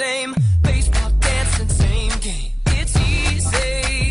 same baseball dancing, same game. It's easy.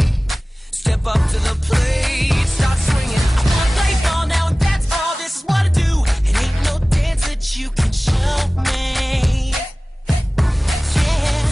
Step up to the plate, start swinging. I want to play ball now, and that's all. This is what I do. It ain't no dance that you can show me. Yeah.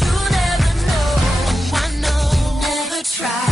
You never know. Oh, I know. You never try.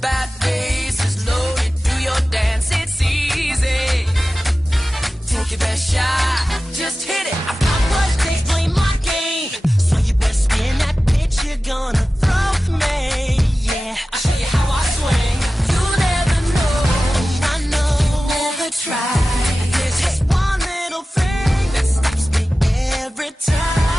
bad days.